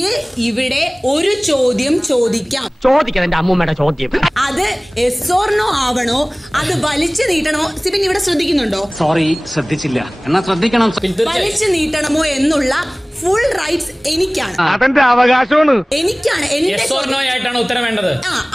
എനിക്ക് ഇവിടെ ഒരു ചോദ്യം ചോദിക്കാം. ചോദിക്കാം എന്റെ അമ്മൂമ്മയുടെ ചോദ്യം. അത് എസോർണോ ആവണോ? അത് വലിച്ചു നീട്ടണോ? സിബിൻ ഇവിടെ ശ്രദ്ധിക്കുന്നുണ്ടോ? സോറി ശ്രദ്ധിച്ചില്ല. എന്നാ ശ്രദ്ധിക്കണം. വലിച്ചു നീട്ടണമോ എന്നുള്ള ഫുൾ റൈറ്റ്സ് എനിക്കാണ്. അതെന്റെ അവകാശമാണ്. എനിക്കാണ്. എന്റെ ഓർ നോ ആയിട്ടാണ് ഉത്തരം വേണ്ടത്.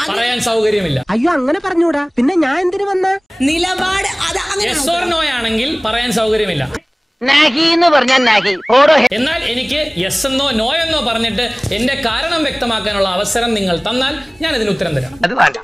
പറയാൻ സൗകര്യമില്ല. അയ്യോ അങ്ങനെ പറഞ്ഞൂടാ. പിന്നെ ഞാൻ എന്തിനു വന്ന? നിലപാട് അത് അങ്ങനെ നോ ആണെങ്കിൽ പറയാൻ സൗകര്യമില്ല. നാഹി എന്ന് പറഞ്ഞാൽ നാഹി. ഓടോ എന്നാൽ എനിക്ക് യെസ് എന്നോ നോ എന്നോ പറഞ്ഞിട്ട് എന്റെ കാരണം വ്യക്തമാക്കാനുള്ള അവസരം നിങ്ങൾ തന്നാൽ ഞാൻ ഇതിന് ഉത്തരം തരാം. അത് വേണ്ട.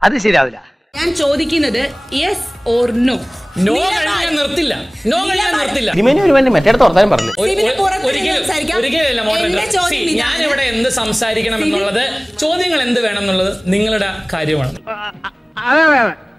അത് ശരിയാവില്ല. ഞാൻ ചോദിക്കുന്നത് യെസ് ഓർ നോ നോ കഴിഞ്ഞാൽ ഞാൻ നിർത്തില്ല. നോ കഴിഞ്ഞാൽ നിർത്തില്ല. ഒരിക്കലും. ഞാൻ ഇവിടെ എന്ത് സംസാരിക്കണം എന്നുള്ളത് ചോദ്യങ്ങൾ എന്ത് വേണം എന്നുള്ളത് നിങ്ങളുടെ കാര്യമാണ്. അതെ അതെ കറക്റ്റ്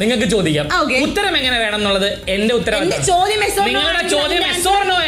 നിങ്ങൾക്ക് ചോദിക്കാം. ഉത്തരം എങ്ങനെ വേണം എന്നുള്ളത്? എന്റെ no നിങ്ങളുടെ ചോദ്യം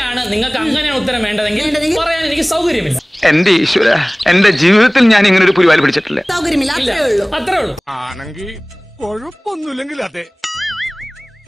ആണ്. നിങ്ങൾക്ക് അങ്ങനെയാണ് ഉത്തരം വേണ്ടതെങ്കിൽ പറയാൻ എനിക്ക് സൗകര്യമില്ല. എന്റെ ഈശ്വര എന്റെ ജീവിതത്തിൽ ഞാൻ ഇങ്ങനെ ഒരു പുരിവാലി പിടിച്ചിട്ടില്ല. സൗകര്യമില്ല അത്രേ ഉള്ളൂ. അത്രേ ഉള്ളൂ. ആണെങ്കിൽ കുഴപ്പമൊന്നുമില്ലെങ്കിൽ അതെ.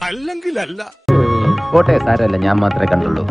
അല്ലെങ്കിൽ അല്ല പോട്ടെ സാരല്ല ഞാൻ മാത്രമേ കണ്ടുള്ളൂ.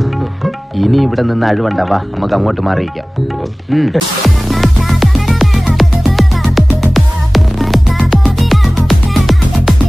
ഇനി ഇവിടെ നിന്ന് അഴിവണ്ടാവാ നമുക്ക് അങ്ങോട്ട് മാറിയിക്കാം.